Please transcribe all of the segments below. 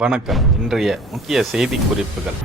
வணக்கம். இன்றைய முக்கிய செய்தி குறிப்புகள்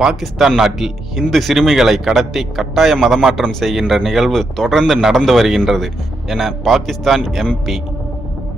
பாகிஸ்தான் நாட்டில் இந்து சிறுமிகளை கடத்தி கட்டாய மதமாற்றம் செய்கின்ற நிகழ்வு தொடர்ந்து நடந்து வருகின்றது என பாகிஸ்தான் எம்பி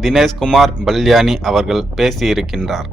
தினேஷ்குமார் பல்யானி அவர்கள் பேசியிருக்கின்றார்.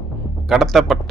கடத்தப்பட்ட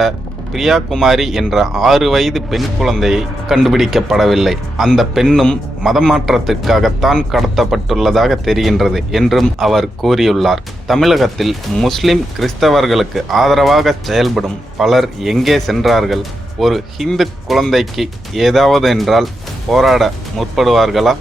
பிரியா குமாரி என்ற ஆறு வயது பெண் குழந்தையை கண்டுபிடிக்கப்படவில்லை. அந்த பெண்ணும் மதமாற்றத்திற்காகத்தான் கடத்தப்பட்டுள்ளதாக தெரிகின்றது என்றும் அவர் கூறியுள்ளார். தமிழகத்தில் முஸ்லிம் கிறிஸ்தவர்களுக்கு ஆதரவாக செயல்படும் பலர் எங்கே சென்றார்கள்? ஒரு ஹிந்து குழந்தைக்கு ஏதாவது என்றால் போராட முற்படுவார்களா?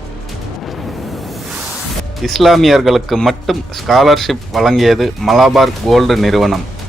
இஸ்லாமியர்களுக்கு மட்டும் ஸ்காலர்ஷிப் வழங்கியது மலாபார் கோல்டு நிறுவனம்.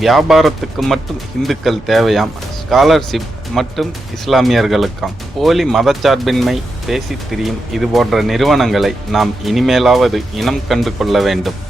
வியாபாரத்துக்கு மட்டும் இந்துக்கள் தேவையாம் ஸ்காலர்ஷிப் மற்றும் இஸ்லாமியர்களுக்காம். போலி மதச்சார்பின்மை பேசித் திரியும் இதுபோன்ற நிறுவனங்களை நாம் இனிமேலாவது இனம் கண்டு கொள்ள வேண்டும்.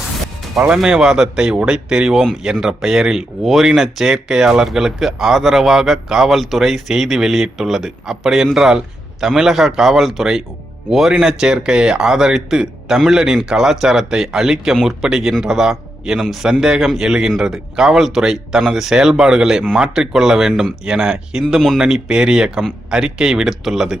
பழமைவாதத்தை உடைத்தெறிவோம் என்ற பெயரில் ஓரினச் சேர்க்கையாளர்களுக்கு ஆதரவாக காவல்துறை செய்தி வெளியிட்டுள்ளது. அப்படியென்றால் தமிழக காவல்துறை ஓரினச் சேர்க்கையை ஆதரித்து தமிழரின் கலாச்சாரத்தை அழிக்க முற்படுகின்றதா? எனும் சந்தேகம் எழுகின்றது. காவல்துறை தனது செயல்பாடுகளை மாற்றிக்கொள்ள வேண்டும் என இந்து முன்னணி பேரியக்கம் அறிக்கை விடுத்துள்ளது.